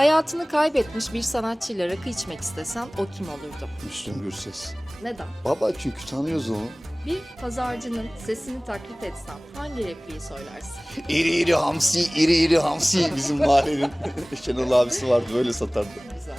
Hayatını kaybetmiş bir sanatçıyla rakı içmek istesen o kim olurdu? Müslüm Gürses. Neden? Baba çünkü tanıyoruz onu. Bir pazarcının sesini taklit etsen hangi repliği söylersin? İri iri hamsi, iri iri hamsi bizim mahallenin. Şenol abisi vardı böyle satardı. Güzel.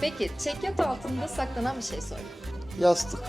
Peki çekyat altında saklanan bir şey söyle. Yastık.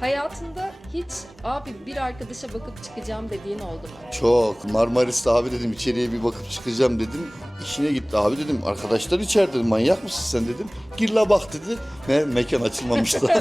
Hayatında hiç abi bir arkadaşa bakıp çıkacağım dediğin oldu mu? Çok. Marmaris'te abi dedim içeriye bir bakıp çıkacağım dedim. İşine gitti abi dedim. Arkadaşlar içeride dedim. Manyak mısın sen dedim. Gir la bak dedi. Me mekan açılmamıştı.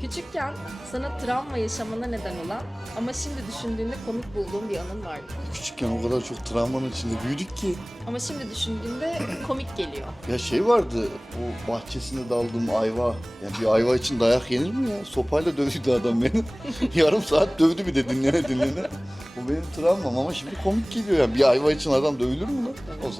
Küçükken sana travma yaşamana neden olan ama şimdi düşündüğünde komik bulduğun bir anın var mı? Küçükken o kadar çok travmanın içinde büyüdük ki. Ama şimdi düşündüğünde komik geliyor. Ya şey vardı, o bahçesinde daldığım ayva. Ya bir ayva için dayak yenir mi ya? Sopayla dövdü adam beni. Yarım saat dövdü bir de dinlene dinlene. Bu benim travmam ama şimdi komik geliyor ya. Bir ayva için adam dövülür mü lan? O zaman